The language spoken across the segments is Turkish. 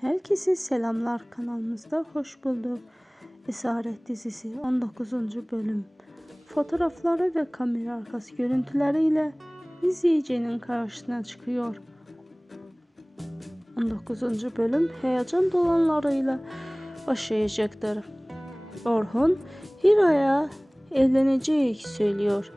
Herkese selamlar kanalımızda hoş bulduk. Esaret dizisi 19. bölüm. Fotoğrafları ve kamera arkası görüntüleriyle izleyicinin karşısına çıkıyor. 19. bölüm heyecan dolanlarıyla başlayacaktır. Orhun Hira'ya evlenecek söylüyor.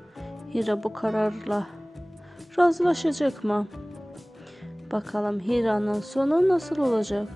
Hira bu kararla razılaşacak mı? Bakalım Hira'nın sonu nasıl olacak?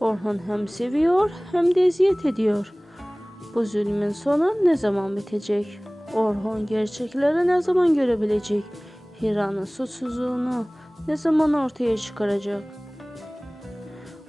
Orhun hem seviyor hem de eziyet ediyor. Bu zulmün sonu ne zaman bitecek? Orhun gerçekleri ne zaman görebilecek? Hira'nın suçsuzluğunu ne zaman ortaya çıkaracak?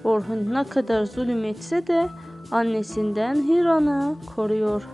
Orhun ne kadar zulüm etse de annesinden Hira'nı koruyor.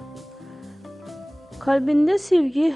Kalbinde sevgi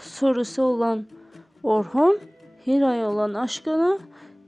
sorusu olan Orhun, Hira'ya olan aşkını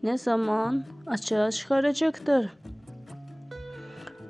ne zaman açığa çıkaracaktır?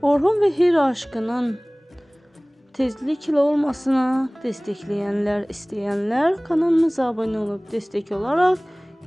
Orhun ve Hira aşkının tezlikle olmasına destekleyenler, isteyenler kanalımıza abone olup destek olarak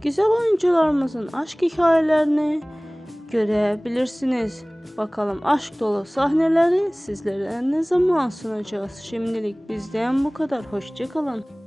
güzel oyuncularımızın aşk hikayelerini görebilirsiniz. Bakalım aşk dolu sahneleri sizlere ne zaman sunacağız? Şimdilik bizden bu kadar. Hoşçakalın.